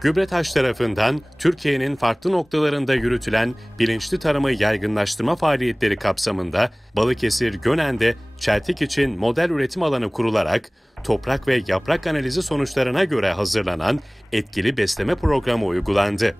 Gübretaş tarafından Türkiye'nin farklı noktalarında yürütülen bilinçli tarımı yaygınlaştırma faaliyetleri kapsamında Balıkesir Gönen'de çeltik için model üretim alanı kurularak toprak ve yaprak analizi sonuçlarına göre hazırlanan etkili besleme programı uygulandı.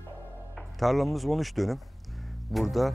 Tarlamız 13 dönüm. Burada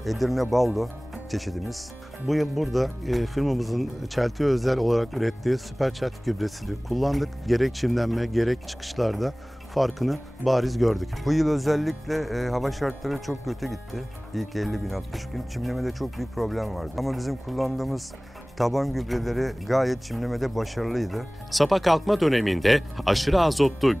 e, Edirne Baldo çeşidimiz. Bu yıl burada e, firmamızın çeltiğe özel olarak ürettiği süper çeltik gübresini kullandık. Gerek çimlenme gerek çıkışlarda farkını bariz gördük. Bu yıl özellikle e, hava şartları çok kötü gitti. İlk 50 gün 60 gün çimlemede çok büyük problem vardı. Ama bizim kullandığımız taban gübreleri gayet çimlemede başarılıydı. Sapa kalkma döneminde aşırı azotlu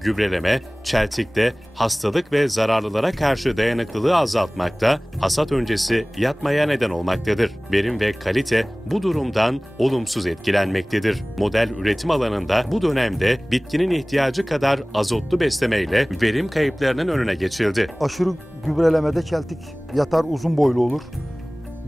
gübreleme, çeltikte hastalık ve zararlılara karşı dayanıklılığı azaltmakta, hasat öncesi yatmaya neden olmaktadır. Verim ve kalite bu durumdan olumsuz etkilenmektedir. Model üretim alanında bu dönemde bitkinin ihtiyacı kadar azotlu beslemeyle verim kayıplarının önüne geçildi. Aşırı gübrelemede çeltik yatar uzun boylu olur.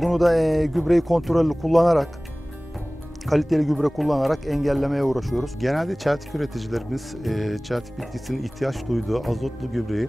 Bunu da e, gübreyi kontrollü kullanarak kaliteli gübre kullanarak engellemeye uğraşıyoruz. Genelde çeltik üreticilerimiz e, çeltik bitkisinin ihtiyaç duyduğu azotlu gübreyi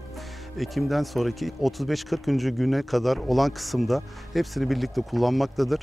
Ekim'den sonraki 35-40. güne kadar olan kısımda hepsini birlikte kullanmaktadır.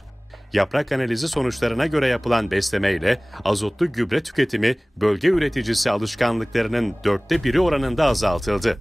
Yaprak analizi sonuçlarına göre yapılan beslemeyle azotlu gübre tüketimi bölge üreticisi alışkanlıklarının dörtte biri oranında azaltıldı.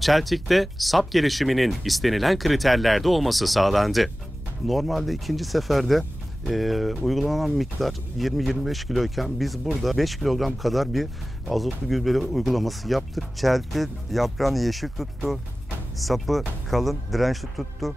Çeltik'te sap gelişiminin istenilen kriterlerde olması sağlandı. Normalde ikinci seferde e, uygulanan miktar 20-25 kiloyken biz burada 5 kilogram kadar bir azotlu gübre uygulaması yaptık. Çelti yaprağını yeşil tuttu, sapı kalın, dirençli tuttu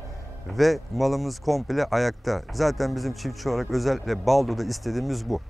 ve malımız komple ayakta. Zaten bizim çiftçi olarak özellikle Baldo'da istediğimiz bu.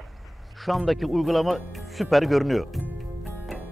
Şu andaki uygulama süper görünüyor.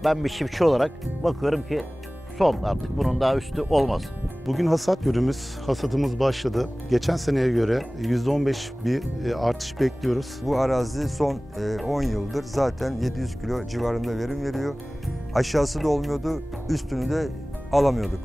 Ben bir çiftçi olarak bakıyorum ki son artık bunun daha üstü olmaz. Bugün hasat günümüz, hasatımız başladı. Geçen seneye göre %15 bir e, artış bekliyoruz. Bu arazi son e, 10 yıldır zaten 700 kilo civarında verim veriyor. Aşağısı da olmuyordu, üstünü de alamıyorduk.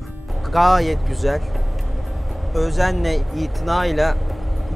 Gayet güzel, özenle, itinayla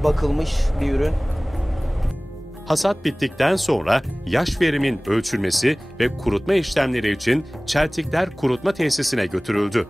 bakılmış bir ürün. Hasat bittikten sonra yaş verimin ölçülmesi ve kurutma işlemleri için çeltikler kurutma tesisine götürüldü.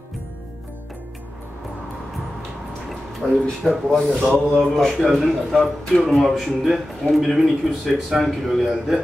Hayırlı işler, kolay gelsin. Sağ ol abi hoş geldin. Tartıyorum abi şimdi. 11.280 kilo geldi.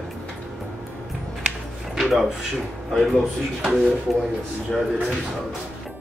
Buyur abi fişim. Hayırlı olsun. kolay gelsin. Rica ederim. Sağ ol.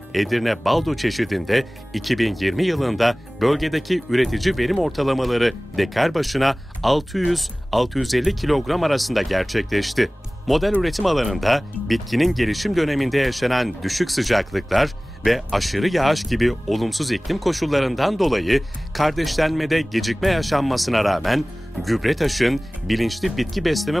Edirne Baldo çeşidinde 2020 yılında bölgedeki üretici verim ortalamaları dekar başına 600-650 kilogram arasında gerçekleşti. Model üretim alanında bitkinin gelişim döneminde yaşanan düşük sıcaklıklar ve aşırı yağış gibi olumsuz iklim koşullarından dolayı kardeşlenmede gecikme yaşanmasına rağmen Gübretaş'ın bilinçli bitki besleme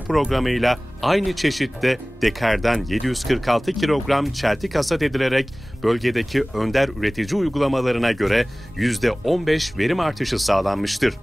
programıyla aynı çeşitte dekardan 746 kilogram çeltik hasat edilerek bölgedeki önder üretici uygulamalarına göre %15 verim artışı sağlanmıştır.